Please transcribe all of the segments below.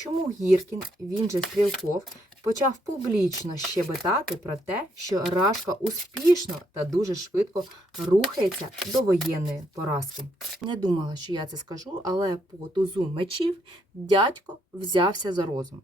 чому Гіркін, він же Стрілков, почав публічно щебетати про те, що Рашка успішно та дуже швидко рухається до воєнної поразки. Не думала, що я це скажу, але по тузу мечів дядько взявся за розум.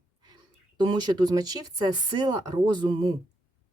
Тому що туз мечів це сила розуму,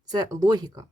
це логіка.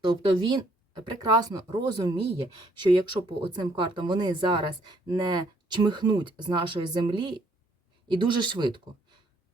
Тобто він прекрасно розуміє, що якщо по оцим картам вони зараз не чмихнуть з нашої землі і дуже швидко,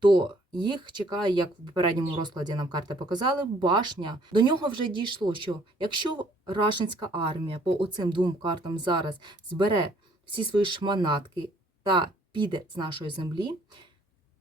то їх чекає, як в попередньому розкладі нам карти показали, башня. До нього вже дійшло, що якщо рашинська армія по оцим двом картам зараз збере всі свої шманатки та піде з нашої землі,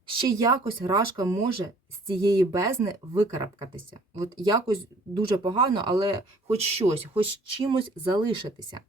ще якось Рашка може з цієї бездни викарабкатися. От якось дуже погано, але хоч щось, хоч чимось залишитися.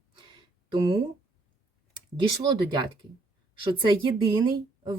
Тому дійшло до дядьки, що це єдиний вихід.